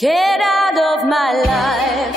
Get out of my life.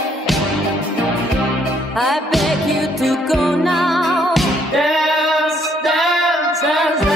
I beg you to go now. Dance, dance, dance.